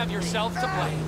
have yourself to blame.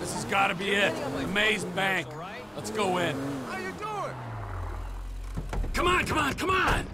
This has got to be it. The Maze Bank. Let's go in. How you doing? Come on, come on, come on!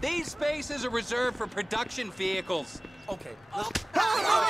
These spaces are reserved for production vehicles. Okay. Oh, oh,